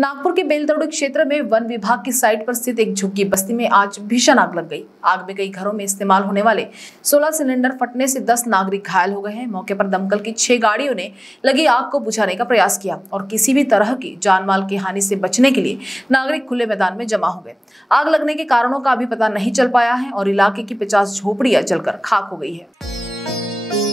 नागपुर के बेलतोड़ी क्षेत्र में वन विभाग की साइट पर स्थित एक झुग्गी बस्ती में आज भीषण आग लग गई। आग में कई घरों में इस्तेमाल होने वाले 16 सिलेंडर फटने से 10 नागरिक घायल हो गए हैं। मौके पर दमकल की छह गाड़ियों ने लगी आग को बुझाने का प्रयास किया और किसी भी तरह की जान माल की हानि से बचने के लिए नागरिक खुले मैदान में जमा हो गए। आग लगने के कारणों का अभी पता नहीं चल पाया है और इलाके की पचास झोपड़ियाँ जलकर खाक हो गई है।